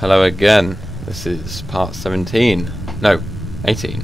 Hello again. This is part 17. No, 18.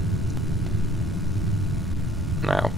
Now.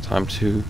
Time to...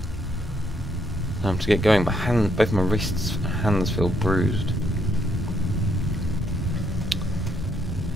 Time to get going. My hand, both my wrists and hands feel bruised.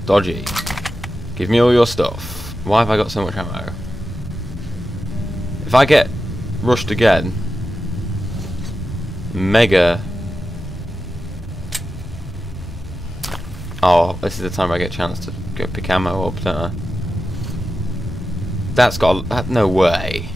Dodgy. Give me all your stuff. Why have I got so much ammo? If I get rushed again, mega Oh, this is the time I get a chance to go pick ammo up, don't I? That's got... That, no way.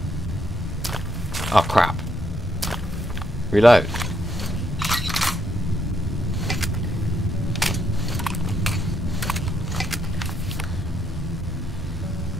Oh, crap. Reload.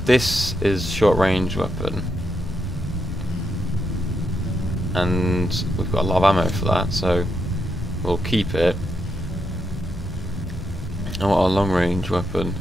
This is short range weapon. And we've got a lot of ammo for that, so we'll keep it. I want a long range weapon.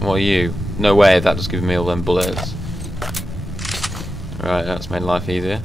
What are you? No way, that just gives me all them bullets. Right, that's made life easier.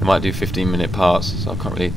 I might do 15 minute parts, so I can't really...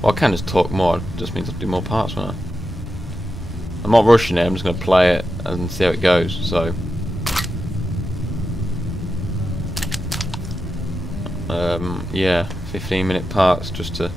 Well, I can just talk more, it just means I'll do more parts, won't I? I'm not rushing it, I'm just going to play it and see how it goes, so... Um, yeah, 15 minute parts just to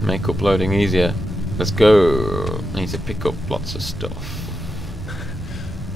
make uploading easier. Let's go. I need to pick up lots of stuff.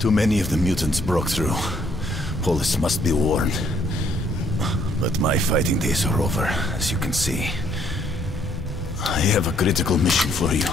Too many of the mutants broke through. Polis must be warned. But my fighting days are over, as you can see. I have a critical mission for you.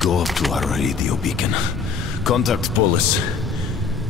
Go up to our radio beacon. Contact Polis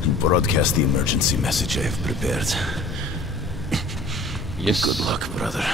broadcast the emergency message I have prepared. Yes. Good luck, brother.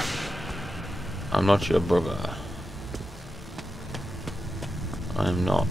I'm not your brother. I'm not.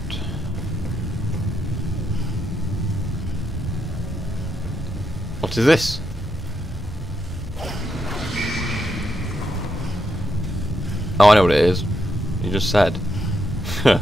What is this? Oh, I know what it is. You just said. right,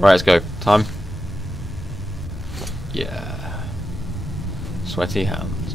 let's go. Time. Yeah. Sweaty hands.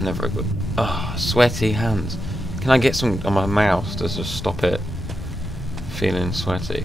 Never a good. Ah, sweaty hands. Can I get some on my mouse to just stop it feeling sweaty?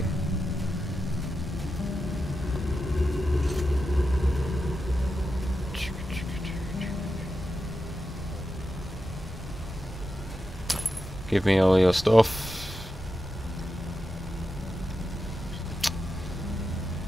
Give me all your stuff.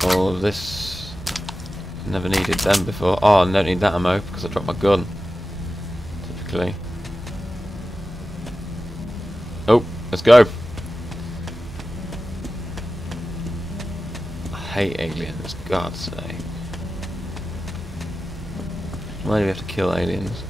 All of this. Never needed them before. Oh, I don't need that ammo because I dropped my gun. Typically. Oh, let's go. I hate aliens, God's sake. Why do we have to kill aliens?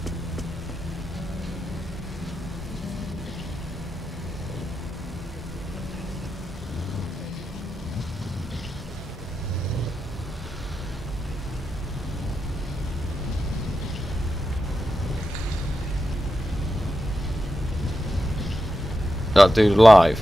That dude alive?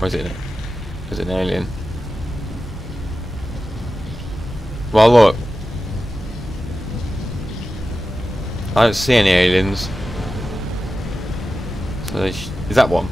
Or is it, is it an alien? Well look. I don't see any aliens. So is that one?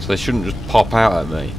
So they shouldn't just pop out at me.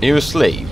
Are you asleep?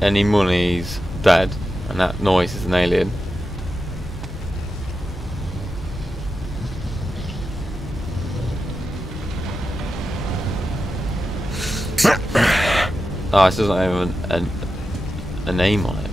Any money's dead, and that noise is an alien. Oh, it doesn't have a, a, a name on it.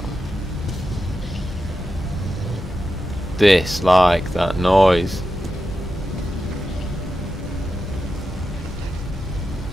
Dislike that noise.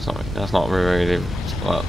Sorry, that's not really well,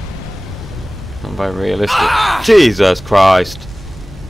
not very realistic. Ah! Jesus Christ!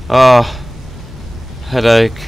Ah, oh, headache.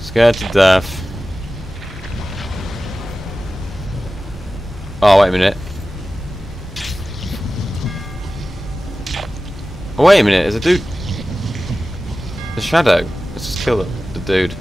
Scared to death. Oh, wait a minute. Oh, wait a minute, there's a dude. The shadow. Let's just kill the, the dude.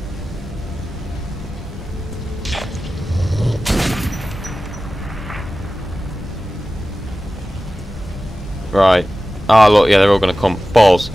Right. Ah, look, yeah, they're all to come. Balls.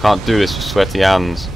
Can't do this with sweaty hands.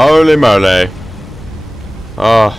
Holy moly. Oh.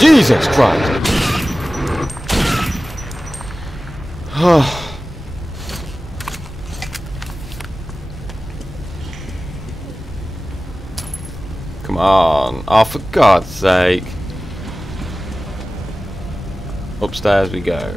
Jesus Christ. Ah. Come on. Oh, for God's sake. Upstairs we go.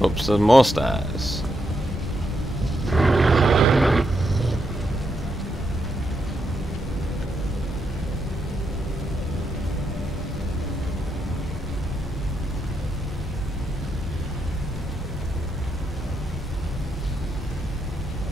Up some more stairs.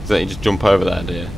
that you just jump over there, you?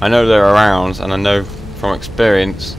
I know they're around, and I know from experience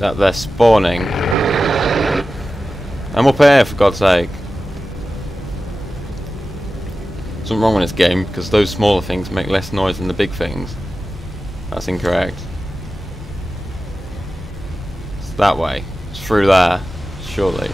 that they're spawning. I'm up here, for God's sake. Something wrong with this game, because those smaller things make less noise than the big things. That's incorrect. It's that way. It's through there, surely.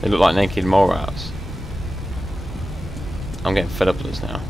They look like naked mole rats. I'm getting fed up with this now.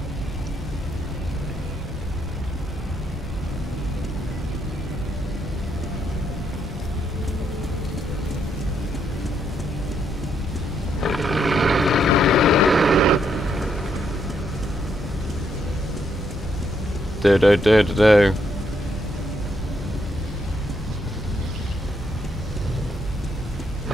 Do do do do do.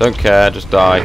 Don't care, just die.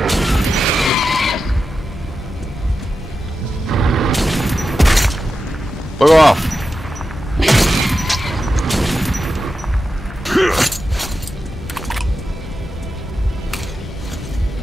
Bugger off!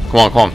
Come on, come on.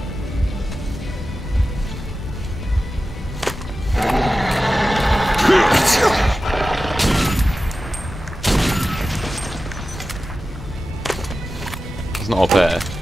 It's not up there.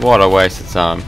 What a waste of time.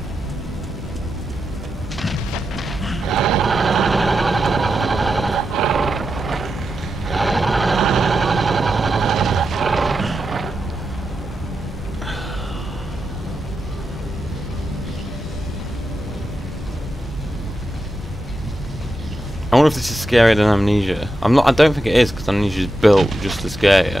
I wonder if this is scarier than Amnesia. I'm not. I don't think it is because Amnesia is built just to scare you.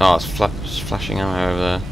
Oh, it's, fla it's flashing ammo over there.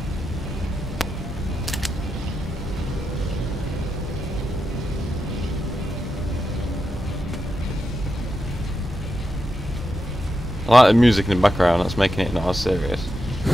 I like the music in the background, that's making it not as serious.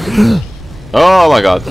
oh my god.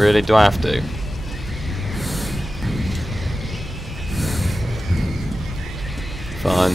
Really, do I have to? Fine.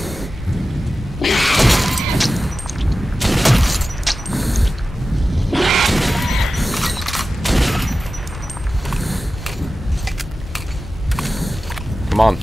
Come on.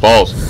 Balls.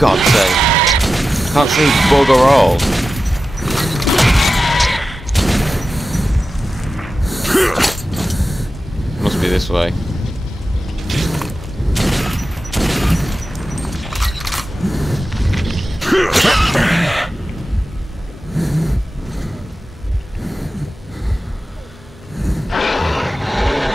God's sake. Can't see bugger all. Must be this way.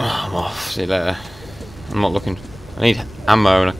Ah, I'm off. See you later. I'm not looking. I need ammo and.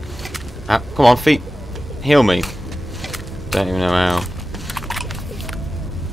Ah, come on, feet. Heal me. Don't even know how.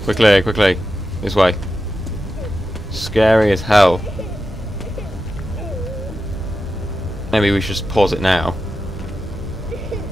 Quickly, quickly. This way. Scary as hell. Maybe we should pause it now.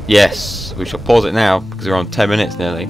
Yes, we shall pause it now because we're on 10 minutes nearly.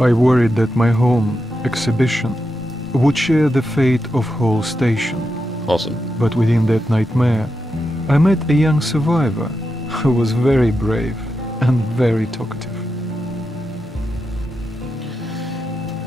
I worried that my home exhibition would share the fate of whole station. Awesome. But within that nightmare, I met a young survivor who was very brave and very talkative.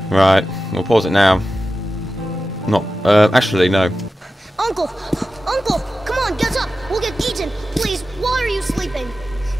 Right, we'll pause it now. Not, uh, actually, no. Uncle! Uncle! Come on, get up! We'll get eaten! Please, why are you sleeping?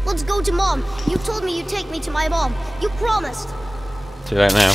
Let's go to Mom. You told me you'd take me to my mom. You promised. Too late now.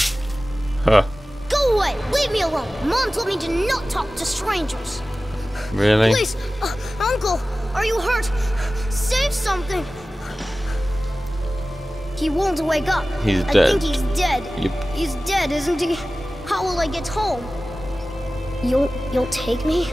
Huh. Go away! Leave me alone! Mom told me to not talk to strangers. Really? Please, uh, Uncle, are you hurt? Save something! He won't wake up. He's I dead. think he's dead. Yep. He's dead, isn't he? How will I get home? You'll you'll take me?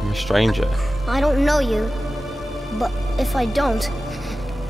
I'm a stranger. I don't know you. But if I don't,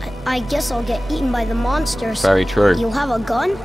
I, I guess I'll get eaten by the monsters. Very true. You'll have a gun?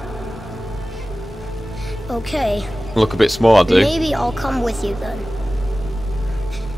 Okay, Look a bit small, I do. maybe I'll come with you then.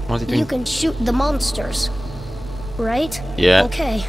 What's he doing? You can shoot the monsters. Right? Yeah. Okay.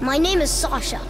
My name is Sasha.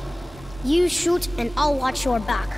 You shoot and I'll watch your back.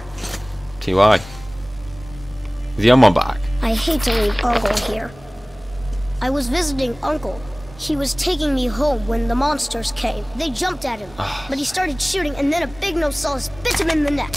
TY. Is he on my back? I hate to leave Uncle here. I was visiting Uncle. He was taking me home when the monsters came. They jumped at him, ah. but he started shooting, and then a big Nosalis bit him in the neck.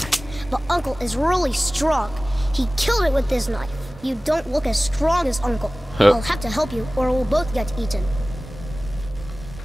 But Uncle is really strong. He killed it with his knife. You don't look as strong as Uncle. I'll have to help you, or we'll both get eaten.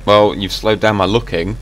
Well, you've slowed down my looking.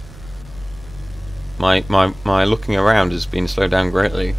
My my my looking around has been slowed down greatly.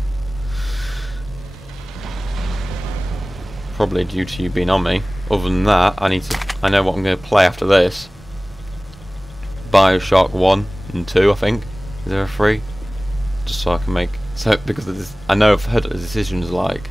Probably due to you being on me. Other than that, I need to. I know what I'm going to play after this. Bioshock one and two, I think. Is there a three? Just so I can make. So because of this, I know I've heard the decisions like.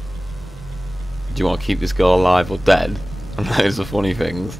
Do you want to keep this girl alive or dead? And those are funny things.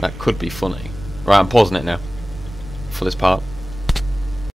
That could be funny. Right, I'm pausing it now. For this part.